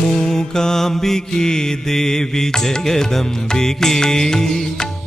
മൂകാംബികേ ദേവി ജഗദംബികേ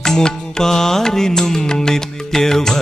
മുപ്പാരിനും നിത്യവരദായികേ.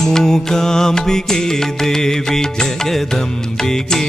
മൂകാംബികേ ദേവി ജഗദംബികേ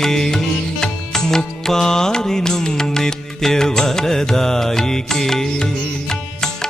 മുപ്പാരിനും നിത്യവരദായികേ.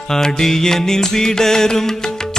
അടിയനിൽ വിടരും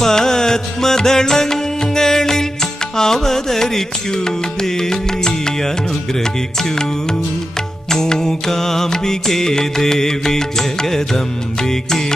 പത്മദളങ്ങളിൽ അവതരിക്കൂ ദേവി അനുഗ്രഹിക്കൂ. മൂകാംബികേ ദേവി ജഗദംബികേ.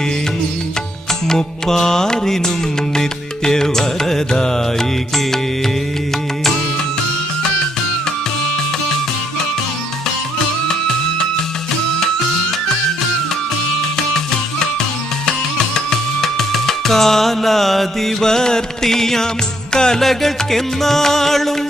മുപ്പാരിനും നിത്യവരദായികേ. കാലാതിവർത്തിയാം കലകൾക്കെന്നാളും